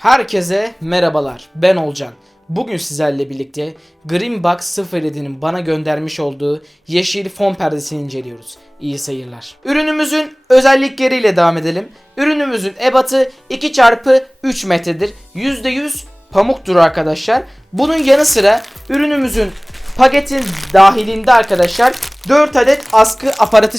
Herkese merhabalar. Ben Olcan. Bugün sizlerle birlikte Greenbox 07'nin bana göndermiş olduğu yeşil fon perdesini inceliyoruz. İyi seyirler. Ürünümüzün özellikleriyle devam edelim. Ürünümüzün ebatı 2 çarpı 3 metredir. %100 pamuktur arkadaşlar. Bunun yanı sıra ürünümüzün paketin dahilinde arkadaşlar 4 adet askı aparatı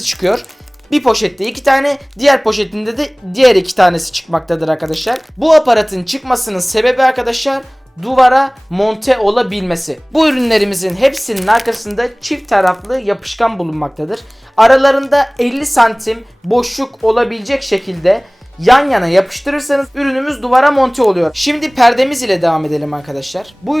çıkıyor. Bir poşette iki tane, diğer poşetinde de diğer iki tanesi çıkmaktadır arkadaşlar. Bu aparatın çıkmasının sebebi arkadaşlar duvara monte olabilmesi. Bu ürünlerimizin hepsinin arkasında çift taraflı yapışkan bulunmaktadır. Aralarında 50 santim boşluk olabilecek şekilde yan yana yapıştırırsanız ürünümüz duvara monte oluyor. Şimdi perdemiz ile devam edelim arkadaşlar. Bu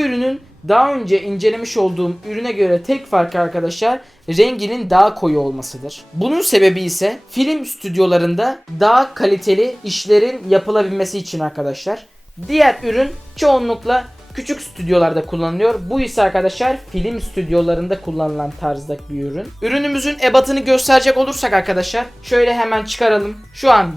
ürünün daha önce incelemiş olduğum ürüne göre tek farkı arkadaşlar renginin daha koyu olmasıdır. Bunun sebebi ise film stüdyolarında daha kaliteli işlerin yapılabilmesi için arkadaşlar. Diğer ürün çoğunlukla küçük stüdyolarda kullanılıyor. Bu ise arkadaşlar film stüdyolarında kullanılan tarzda bir ürün. Ürünümüzün ebatını gösterecek olursak arkadaşlar şöyle hemen çıkaralım. Şu an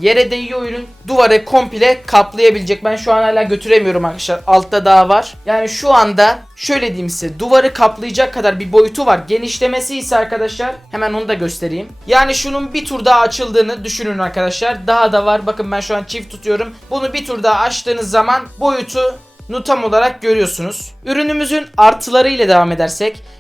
yere değiyor ürün. Duvarı komple kaplayabilecek. Ben şu an hala götüremiyorum arkadaşlar. Altta daha var. Yani şu anda şöyle diyeyim size duvarı kaplayacak kadar bir boyutu var. Genişlemesi ise arkadaşlar hemen onu da göstereyim. Yani şunun bir tur daha açıldığını düşünün arkadaşlar. Daha da var. Bakın ben şu an çift tutuyorum. Bunu bir tur daha açtığınız zaman boyutu tam olarak görüyorsunuz. Ürünümüzün artıları ile devam edersek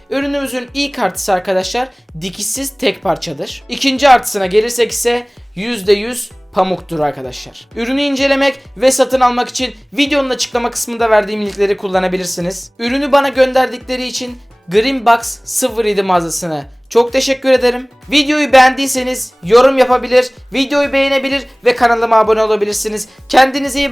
ürünümüzün ilk artısı arkadaşlar dikişsiz tek parçadır. İkinci artısına gelirsek ise %100 pamuktur arkadaşlar. Ürünü incelemek ve satın almak için videonun açıklama kısmında verdiğim linkleri kullanabilirsiniz. Ürünü bana gönderdikleri için Greenbox 07 mağazasına çok teşekkür ederim. Videoyu beğendiyseniz yorum yapabilir, videoyu beğenebilir ve kanalıma abone olabilirsiniz. Kendinize iyi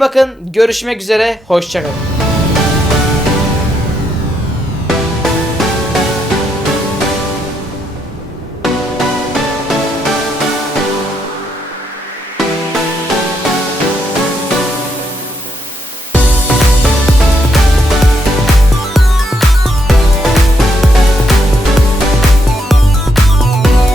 bakın. Görüşmek üzere. Hoşçakalın.